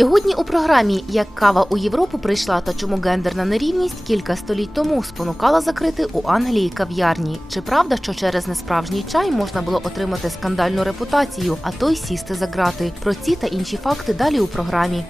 Сьогодні у програмі Як кава у Європу прийшла та чому гендерна нерівність кілька століть тому спонукала закрити у Англії кав'ярні. Чи правда, що через несправжній чай можна було отримати скандальну репутацію, а то й сісти за грати? Про ці та інші факти далі у програмі.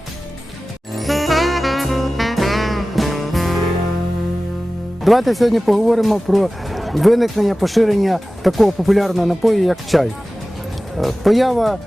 Давайте сьогодні поговоримо про виникнення поширення такого популярного напою, як чай. Е, Поява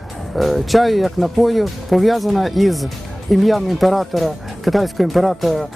чаю як напою пов'язана із ім'ям імператора, китайського імператора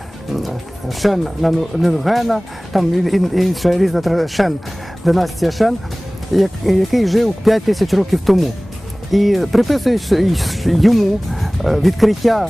Шен Нунгена, там ін- ін- інша різна Шен, династія Шен, який жив 5 тисяч років тому. І приписують йому е, відкриття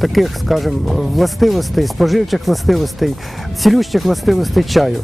таких, скажімо, властивостей, споживчих властивостей, цілющих властивостей чаю.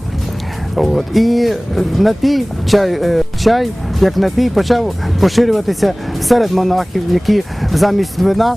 От. І напій, чай, е, чай, як напій, почав поширюватися серед монахів, які замість вина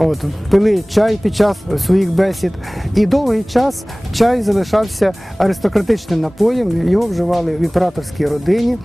от, пили чай під час своїх бесід. І довгий час чай залишався аристократичним напоєм, його вживали в імператорській родині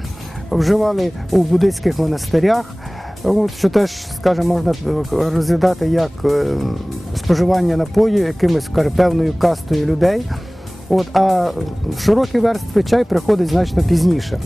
вживали у буддийських монастирях, от, що теж, скажімо, можна розглядати як е, споживання напою якимось певною кастою людей. От, а широкі верстви чай приходить значно пізніше.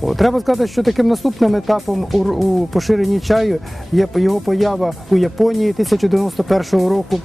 От, треба сказати, що таким наступним етапом у, у поширенні чаю є його поява у Японії 1091 року.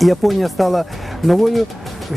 Японія стала новою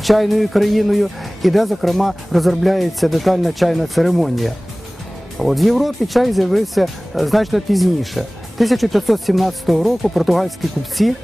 чайною країною, і де, зокрема, розробляється детальна чайна церемонія. От в Європі чай з'явився е, значно пізніше. 1517 року португальські купці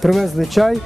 привезли чай,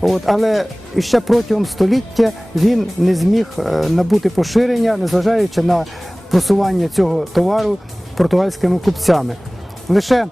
от, але ще протягом століття він не зміг е, набути поширення, незважаючи на просування цього товару португальськими купцями. Лише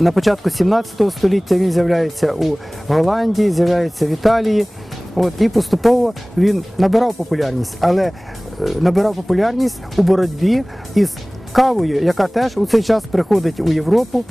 на початку 17 століття він з'являється у Голландії, з'являється в Італії. От, і поступово він набирав популярність, але е, набирав популярність у боротьбі із кавою, яка теж у цей час приходить у Європу.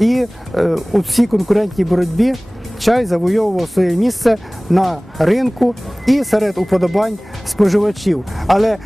І е, у цій конкурентній боротьбі чай завойовував своє місце на ринку і серед уподобань споживачів. Але,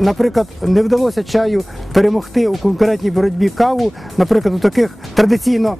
наприклад, не вдалося чаю перемогти у конкурентній боротьбі каву, наприклад, у таких традиційно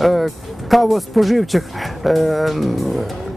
е, кавоспоживчих е,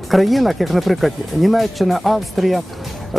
країнах, як, наприклад, Німеччина, Австрія,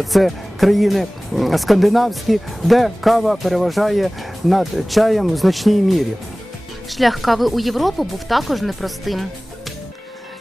це країни скандинавські, де кава переважає над чаєм в значній мірі. Шлях кави у Європу був також непростим.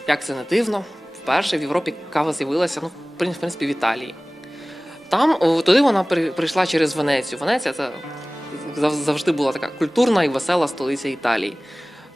Як це не дивно, вперше в Європі кава з'явилася, ну, в принципі, в Італії. Там туди вона прийшла через Венецію. Венеція це завжди була така культурна і весела столиця Італії.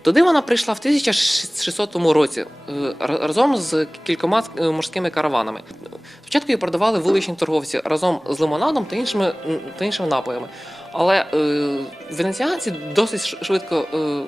Туди вона прийшла в 1600 році е, разом з кількома е, морськими караванами. Спочатку її продавали вуличні торговці разом з лимонадом та іншими, та іншими напоями. Але е, венеціанці досить швидко е,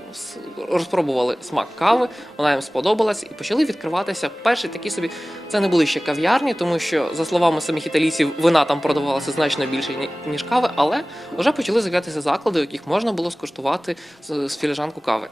розпробували смак кави, вона їм сподобалась і почали відкриватися перші такі собі. Це не були ще кав'ярні, тому що, за словами самих італійців, вина там продавалася значно більше ніж кави, але вже почали з'являтися заклади, у яких можна було скуштувати з, філіжанку кави.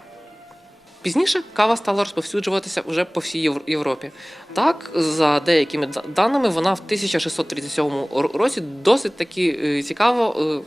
Пізніше кава стала розповсюджуватися вже по всій Європі. Так, за деякими даними, вона в 1637 році досить таки е, цікаво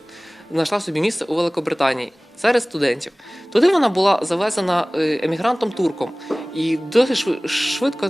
знайшла собі місце у Великобританії серед студентів. Туди вона була завезена е, емігрантом турком і досить швидко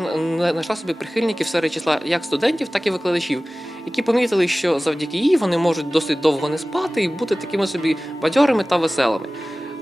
знайшла собі прихильників серед числа як студентів, так і викладачів, які помітили, що завдяки їй вони можуть досить довго не спати і бути такими собі бадьорими та веселими.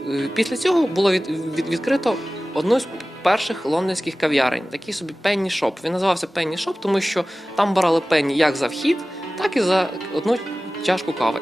Е, Після цього було від, від- відкрито одну з перших лондонських кав'ярень, такий собі пенні шоп. Він називався пенні шоп, тому що там брали пенні як за вхід, так і за одну чашку кави.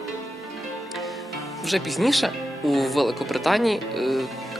Вже пізніше у Великобританії е,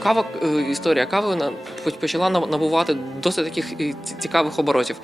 кава, е, історія кави почала наб- набувати досить таких е, цікавих оборотів.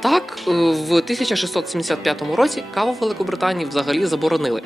Так, в 1675 році каву в Великобританії взагалі заборонили.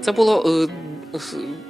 Це було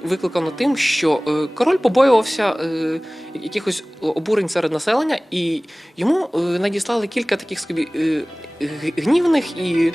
викликано тим, що король побоювався якихось обурень серед населення, і йому надіслали кілька таких собі гнівних і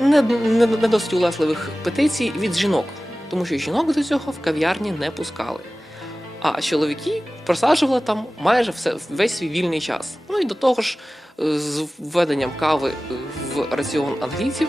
не досить улесливих петицій від жінок, тому що жінок до цього в кав'ярні не пускали. А чоловіки просаджували там майже все, весь свій вільний час. Ну і до того ж, е, з введенням кави е, в раціон англійців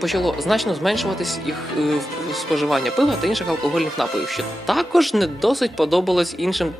почало значно зменшуватись їх е, споживання пива та інших алкогольних напоїв, що також не досить подобалось іншим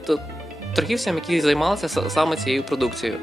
торгівцям, які займалися саме цією продукцією.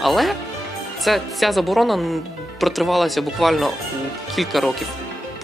Але це, ця заборона протривалася буквально кілька років.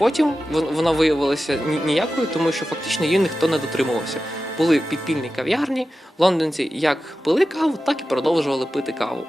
Потім вона виявилася ніякою, тому що фактично її ніхто не дотримувався. Були підпільні кав'ярні, лондонці як пили каву, так і продовжували пити каву.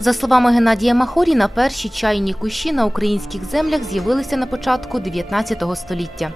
За словами Геннадія Махоріна, перші чайні кущі на українських землях з'явилися на початку 19 століття.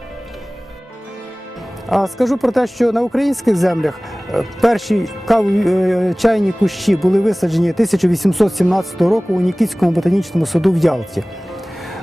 А скажу про те, що на українських землях е, перші кавові е, чайні кущі були висаджені 1817 року у Нікітському ботанічному саду в Ялті.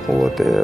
От, е,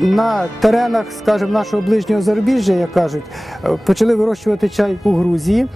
на теренах, скажімо, нашого ближнього зарубіжжя, як кажуть, почали вирощувати чай у Грузії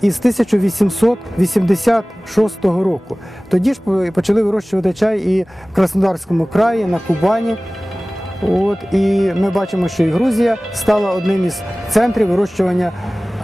із 1886 року. Тоді ж почали вирощувати чай і в Краснодарському краї, на Кубані. От, і ми бачимо, що і Грузія стала одним із центрів вирощування,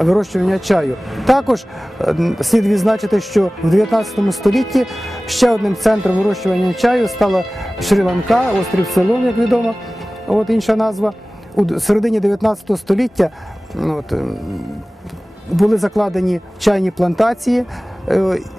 вирощування чаю. Також е, слід відзначити, що в 19 столітті ще одним центром вирощування чаю стала Шрі-Ланка, острів Цейлон, як відомо, от інша назва. У середині 19 століття от, ем, були закладені чайні плантації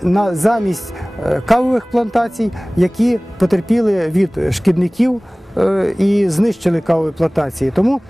на замість е, кавових плантацій, які потерпіли від шкідників е, і знищили кавові плантації. Тому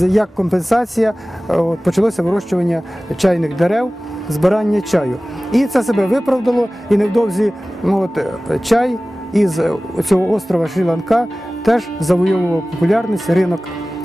як компенсація е, почалося вирощування чайних дерев, збирання чаю. І це себе виправдало, і невдовзі ну, от, е, чай із е, цього острова Шрі-Ланка теж завойовував популярність ринок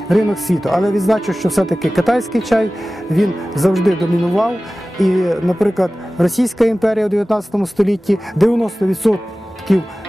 ринок світу. Але відзначу, що все-таки китайський чай він завжди домінував. І, наприклад, Російська імперія у 19 столітті 90%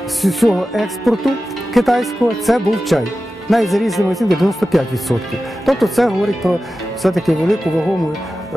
з усього експорту китайського це був чай. Навіть за різними оцінками 95%. Тобто це говорить про все-таки велику вагому е,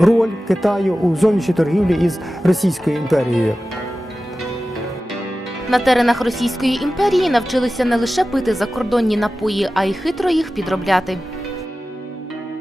роль Китаю у зовнішній торгівлі із Російською імперією. На теренах Російської імперії навчилися не лише пити закордонні напої, а й хитро їх підробляти.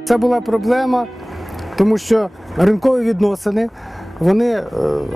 Це була проблема, тому що ринкові відносини вони е,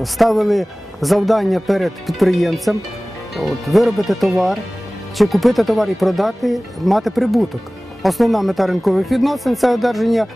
ставили завдання перед підприємцем от, виробити товар чи купити товар і продати, мати прибуток. Основна мета ринкових відносин це одержання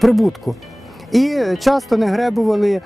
прибутку. І часто не гребували е,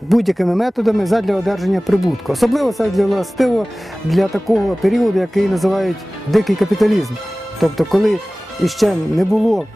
будь-якими методами задля одержання прибутку. Особливо це для властиво для такого періоду, який називають дикий капіталізм. Тобто, коли іще не було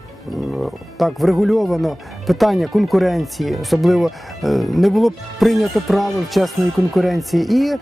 так врегульовано питання конкуренції, особливо е, не було прийнято правил чесної конкуренції. І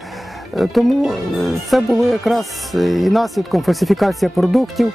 е, тому е, це було якраз і наслідком фальсифікація продуктів.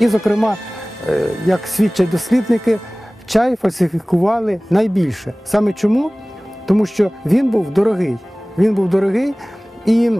І, зокрема, як свідчать дослідники, чай фальсифікували найбільше. Саме чому? Тому що він був дорогий. Він був дорогий і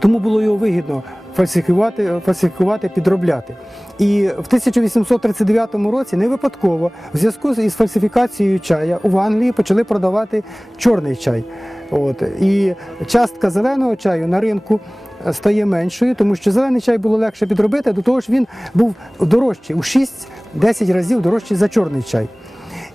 тому було його вигідно фальсифікувати, фальсифікувати, підробляти. І в 1839 році не випадково в зв'язку із фальсифікацією чая в Англії почали продавати чорний чай. От. І частка зеленого чаю на ринку е, стає меншою, тому що зелений чай було легше підробити, до того ж він був дорожчий у 6-10 разів дорожчий за чорний чай.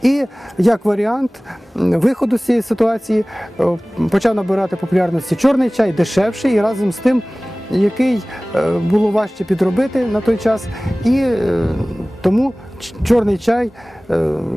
І як варіант виходу з цієї ситуації е, почав набирати популярності чорний чай, дешевший і разом з тим, який е, було важче підробити на той час. І е, тому чорний чай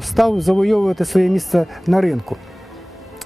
став завойовувати своє місце на ринку.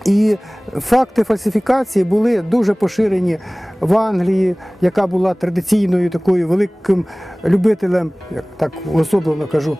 І факти фальсифікації були дуже поширені в Англії, яка була традиційною такою великим любителем, як так уособлено кажу,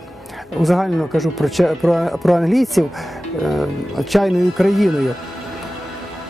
узагальнено кажу про, про, про англійців е, чайною країною.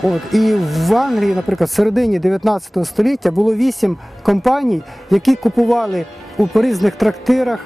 От, і в Англії, наприклад, в середині 19 століття було вісім компаній, які купували у різних трактирах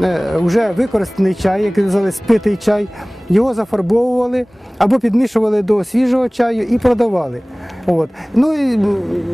е, вже використаний чай, який називали спитий чай, його зафарбовували або підмішували до свіжого чаю і продавали. От. Ну і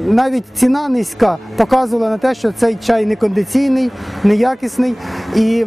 навіть ціна низька показувала на те, що цей чай не кондиційний, неякісний, і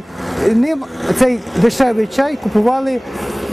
ним цей дешевий чай купували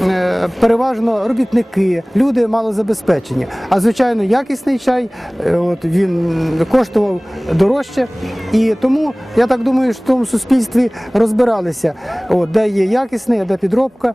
е, переважно робітники, люди малозабезпечені. А звичайно, якісний чай е, от, він коштував дорожче. І тому я так думаю, що в тому суспільстві розбиралися, от, де є якісний, а де підробка.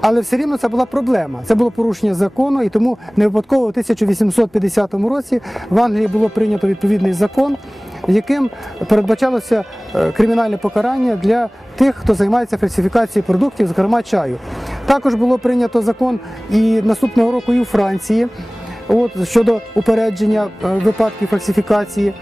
Але все рівно це була проблема. Це було порушення закону, і тому не випадково в 1850 році в Англії було прийнято відповідний закон, яким передбачалося е, кримінальне покарання для тих, хто займається фальсифікацією продуктів, зокрема чаю. Також було прийнято закон і наступного року і у Франції от, щодо упередження е, випадків фальсифікації.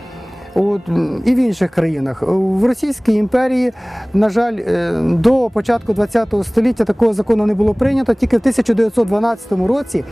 От, і в інших країнах. В Російській імперії, на жаль, е, до початку ХХ століття такого закону не було прийнято. Тільки в 1912 році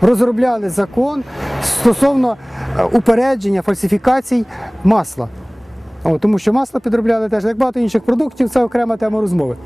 розробляли закон стосовно е, упередження фальсифікацій масла. От, тому що масло підробляли теж, як багато інших продуктів, це окрема тема розмови.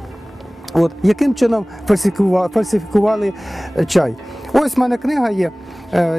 От, яким чином фальсифікува- фальсифікували е, чай? Ось в мене книга є,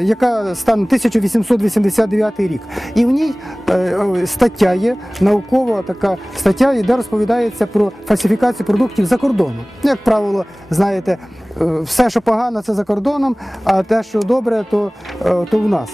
яка стане 1889 рік. І в ній е, е, стаття є, наукова така стаття, де розповідається про фальсифікацію продуктів за кордоном. Як правило, знаєте, е, все, що погано, це за кордоном, а те, що добре, то, е, то в нас.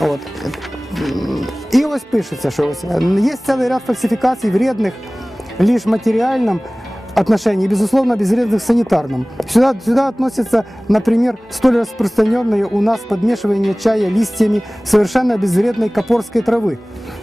От. І ось пишеться, що ось е, є цілий ряд фальсифікацій вредних лишь в материальном отношении, безусловно, безвредных в санитарном. Сюда, сюда относятся, например, столь распространенное у нас подмешивание чая листьями совершенно безвредной копорской травы, э, по-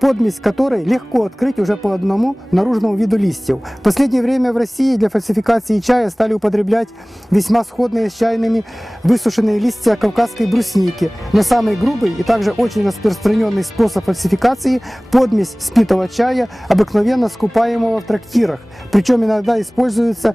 Подмесь которой легко открыть уже по одному наружному виду листьев. В последнее время в России для фальсификации чая стали употреблять весьма сходные с чайными высушенные листья кавказской брусники. Но самый грубый и также очень распространенный способ фальсификации – подмесь спитого чая, обыкновенно скупаемого в трактирах. Причем иногда используется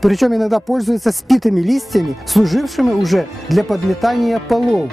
причем иногда пользуются спитыми листьями, служившими уже для подметания полов.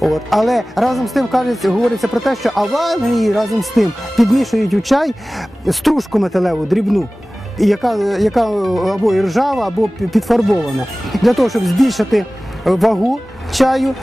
От. Але разом з тим кажеться, говориться про те, що а в Англії разом з тим підмішують у чай стружку металеву дрібну, яка, яка або і ржава, або підфарбована, для того, щоб збільшити вагу чаю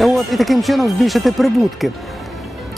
от, і таким чином збільшити прибутки.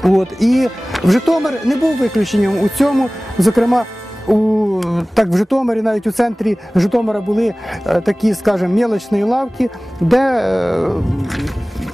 От. І в Житомир не був виключенням у цьому. Зокрема, у, так в Житомирі, навіть у центрі Житомира були е, такі, скажімо, мілочні лавки, де е,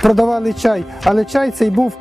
продавали чай, але чай цей був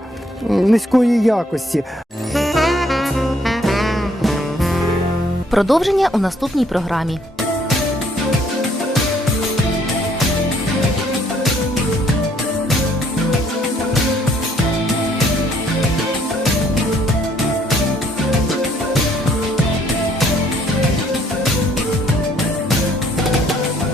низької якості. Продовження у наступній програмі.